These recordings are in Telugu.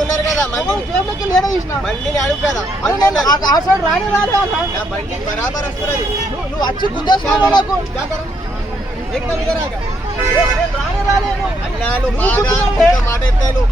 ఉన్నారు కదా? అడుగు కదా. రాని బండి బరాబర్ వస్తున్నది నువ్వు వచ్చి బాగా మాట ఎత్తాను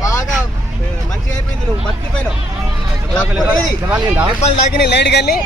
బాగా మంచిగా అయిపోయింది నువ్వు. దెబ్బలు తాకినాయి. లేట్ కానీ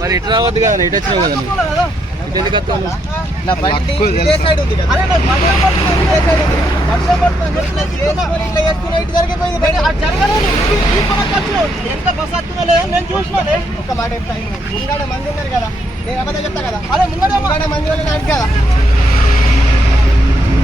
మరి ఇటు రావద్దు కదా ఇటు వచ్చినావు కదా. ఇటు ఎందుకు వస్తావు? నేను అది జరగలేదు. ఈ- ఈ పక్కకు వచ్చినావు. ఎంత బస్ వస్తున్నా లేదా నేను చూసినానే ఒక్క మాట చెప్తాను ముంగాడ మంది ఉన్నారు కదా. నేను అబద్ధం చెప్తా కదా. అరే ముంగడే మా- ముంగాడ మంది వాళ్ళని అడుగు కదా.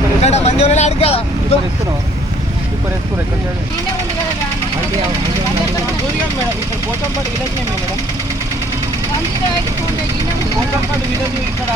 ముంగాడ మంది వాళ్ళని అడుగు కదా. సూపర్ వేసుకున్నావా? సూపర్ వేసుకోరు ఎక్కడ. దూరియం పోచంపాడు విలేజ్ నేమే మేడం. విలేజ్ ఇక్కడ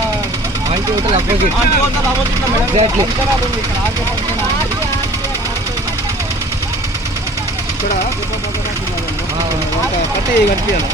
aunty hotel opposite aunty hotel madam. ఇక్కడ. ఇక్కడ కట్టే కనిపించాలి